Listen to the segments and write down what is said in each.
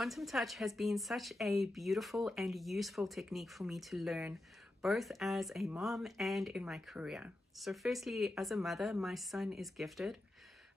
Quantum touch has been such a beautiful and useful technique for me to learn, both as a mom and in my career. So, firstly, as a mother, my son is gifted.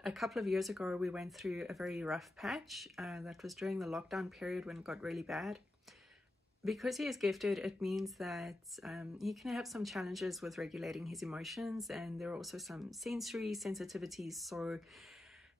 A couple of years ago, we went through a very rough patch. Uh, that was during the lockdown period when it got really bad. Because he is gifted, it means that um, he can have some challenges with regulating his emotions, and there are also some sensory sensitivities. So,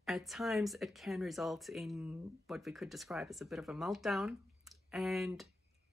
at times, it can result in what we could describe as a bit of a meltdown. And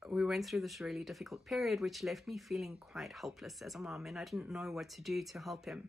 we went through this really difficult period, which left me feeling quite helpless as a mom, and I didn't know what to do to help him.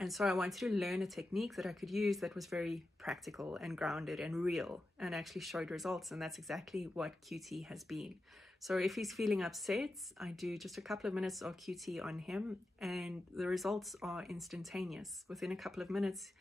And so I wanted to learn a technique that I could use that was very practical and grounded and real and actually showed results. And that's exactly what QT has been. So if he's feeling upset, I do just a couple of minutes of QT on him, and the results are instantaneous. Within a couple of minutes,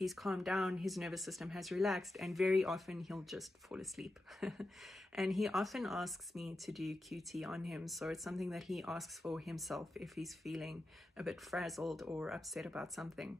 he's calmed down, his nervous system has relaxed, and very often he'll just fall asleep. and he often asks me to do QT on him, so it's something that he asks for himself if he's feeling a bit frazzled or upset about something.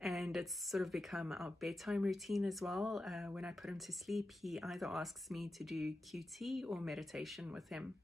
And it's sort of become our bedtime routine as well. Uh, when I put him to sleep, he either asks me to do QT or meditation with him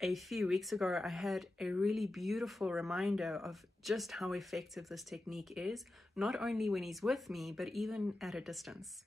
a few weeks ago, I had a really beautiful reminder of just how effective this technique is, not only when he's with me, but even at a distance.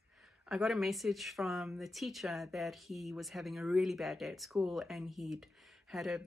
I got a message from the teacher that he was having a really bad day at school and he'd had a,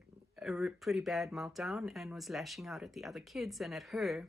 a pretty bad meltdown and was lashing out at the other kids and at her.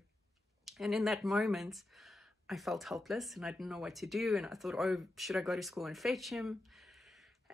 And in that moment, I felt helpless and I didn't know what to do. And I thought, oh, should I go to school and fetch him?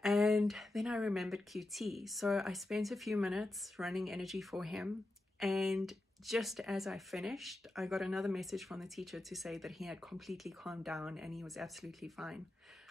And then I remembered QT. So I spent a few minutes running energy for him. And just as I finished, I got another message from the teacher to say that he had completely calmed down and he was absolutely fine.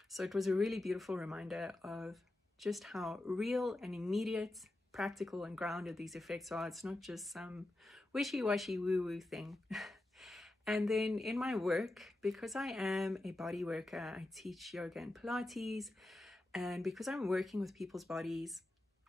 So it was a really beautiful reminder of just how real and immediate, practical, and grounded these effects are. It's not just some wishy washy woo woo thing. and then in my work, because I am a body worker, I teach yoga and Pilates. And because I'm working with people's bodies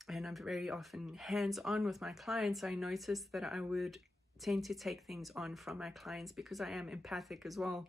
and I'm very often hands on with my clients, I noticed that I would tend to take things on from my clients because I am empathic as well.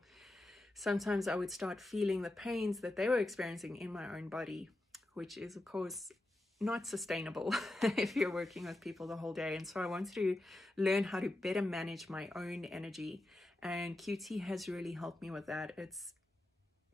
Sometimes I would start feeling the pains that they were experiencing in my own body, which is, of course, not sustainable if you're working with people the whole day. And so I wanted to learn how to better manage my own energy. And QT has really helped me with that. It's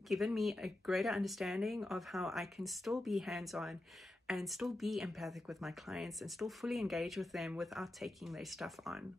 given me a greater understanding of how I can still be hands on and still be empathic with my clients and still fully engage with them without taking their stuff on.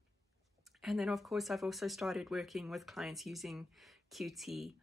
And then, of course, I've also started working with clients using QT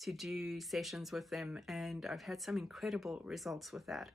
to do sessions with them, and I've had some incredible results with that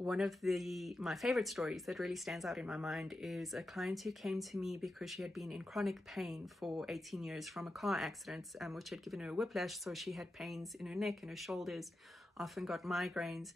one of the my favorite stories that really stands out in my mind is a client who came to me because she had been in chronic pain for 18 years from a car accident um, which had given her whiplash so she had pains in her neck and her shoulders often got migraines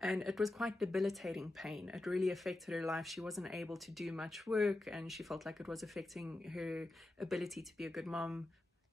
and it was quite debilitating pain. It really affected her life. She wasn't able to do much work and she felt like it was affecting her ability to be a good mom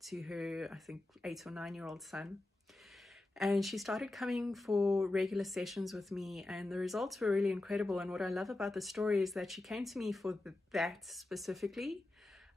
to her i think eight or nine year old son and she started coming for regular sessions with me and the results were really incredible. And what i love about the story is that she came to me for that specifically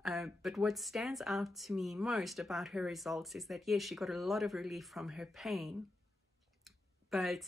uh, but what stands out to me most about her results is that yes she got a lot of relief from her pain but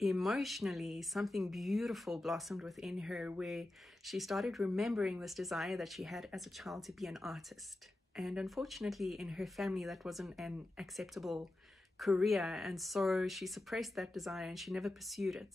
emotionally something beautiful blossomed within her where she started remembering this desire that she had as a child to be an artist. And unfortunately in her family that wasn't an acceptable career. And so she suppressed that desire and she never pursued it.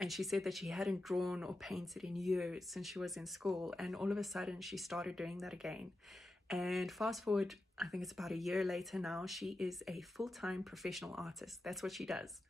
And she said that she hadn't drawn or painted in years since she was in school. And all of a sudden, she started doing that again. And fast forward, I think it's about a year later now, she is a full time professional artist. That's what she does.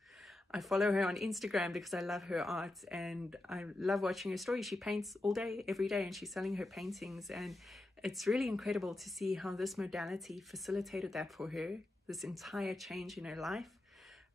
I follow her on Instagram because I love her art and I love watching her story. She paints all day, every day, and she's selling her paintings. And it's really incredible to see how this modality facilitated that for her this entire change in her life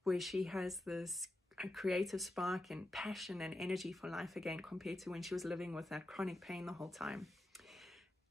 where she has this creative spark and passion and energy for life again compared to when she was living with that chronic pain the whole time.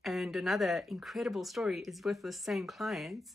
And another incredible story is with the same client.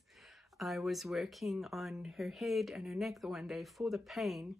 I was working on her head and her neck the one day for the pain.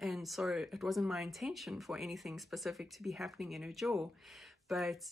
And so it wasn't my intention for anything specific to be happening in her jaw. But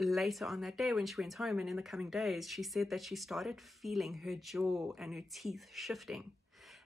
later on that day when she went home and in the coming days she said that she started feeling her jaw and her teeth shifting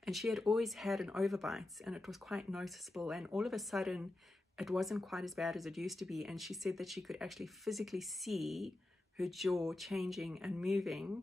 And she had always had an overbite and it was quite noticeable. And all of a sudden, it wasn't quite as bad as it used to be. And she said that she could actually physically see her jaw changing and moving.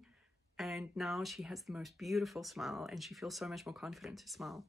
And now she has the most beautiful smile and she feels so much more confident to smile.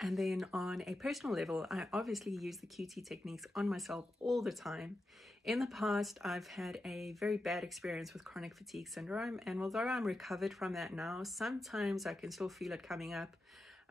And then on a personal level, I obviously use the QT techniques on myself all the time. In the past, I've had a very bad experience with chronic fatigue syndrome. And although I'm recovered from that now, sometimes I can still feel it coming up.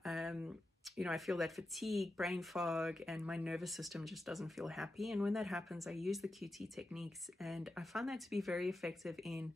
Um, you know, I feel that fatigue, brain fog, and my nervous system just doesn't feel happy. And when that happens, I use the QT techniques. And I find that to be very effective in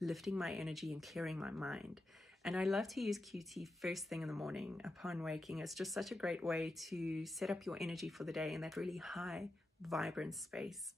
lifting my energy and clearing my mind. And I love to use QT first thing in the morning upon waking. It's just such a great way to set up your energy for the day in that really high, vibrant space.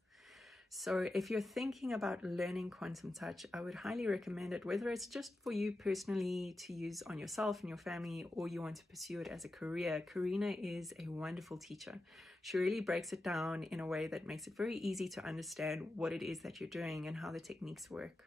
So if you're thinking about learning quantum touch, I would highly recommend it, whether it's just for you personally to use on yourself and your family, or you want to pursue it as a career. Karina is a wonderful teacher. She really breaks it down in a way that makes it very easy to understand what it is that you're doing and how the techniques work.